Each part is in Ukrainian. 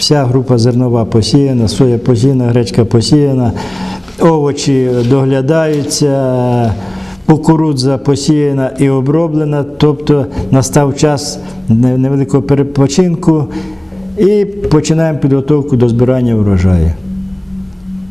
Вся група зернова посіяна, соя посіяна, гречка посіяна, овочі доглядаються, кукурудза посіяна і оброблена, тобто настав час невеликого перепочинку і починаємо підготовку до збирання врожаю.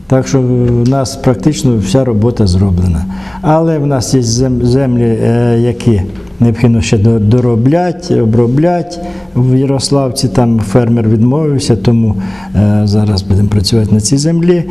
Так що в нас практично вся робота зроблена. Але в нас є зем- землі, е, які необхідно ще до- доробляти, обробляти. В Ярославці там фермер відмовився, тому е, зараз будемо працювати на цій землі.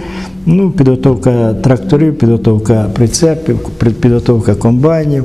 Ну, підготовка тракторів, підготовка прицепів, підготовка комбайнів.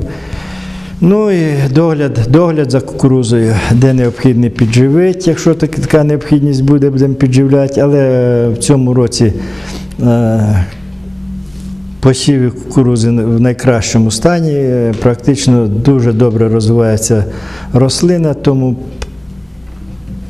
Ну і догляд, догляд за кукурузою, де необхідно підживити, якщо така необхідність буде, будемо підживляти. Але е, в цьому році е, посіви кукурузи в найкращому стані. Е, Практично дуже добре розвивається рослина, тому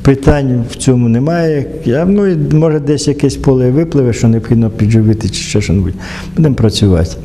питань в цьому немає. Ну, може десь якесь поле випливе, що необхідно підживити чи ще щось. Будемо працювати.